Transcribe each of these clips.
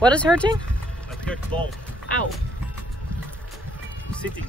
What is hurting? I hurt ball. Ow. I'm Sitting.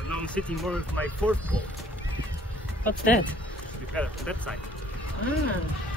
And now I'm sitting more with my fourth ball. What's that? You got it from that side. Ah.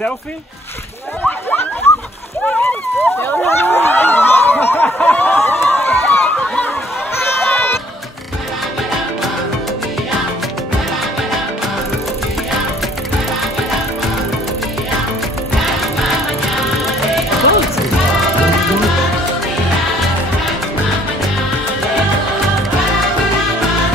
Selfie?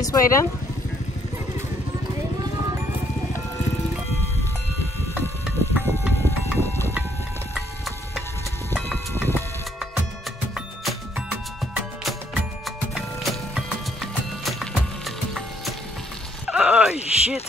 This way then? Oh shit.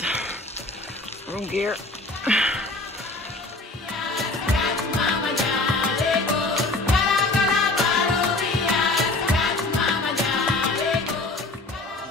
Wrong gear.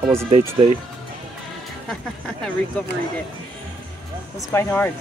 How was the day today? Recovery day. It was quite hard.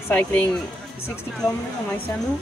Cycling 60 kilometers on my sandal.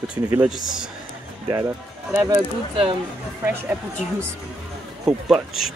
Between the villages, the island. I have a good um, fresh apple juice. Full bunch.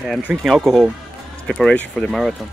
Yeah, I'm drinking alcohol. It's preparation for the marathon.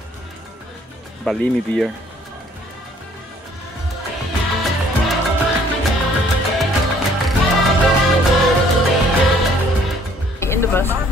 Balimi beer. The bus.